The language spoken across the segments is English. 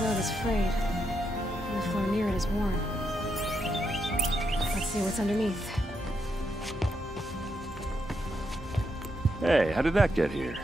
rug is frayed, and the floor near it is worn. Let's see what's underneath. Hey, how did that get here?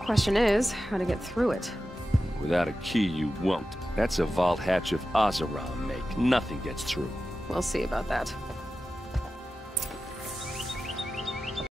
Question is, how to get through it. Without a key, you won't. That's a vault hatch of Oseram make. Nothing gets through. We'll see about that.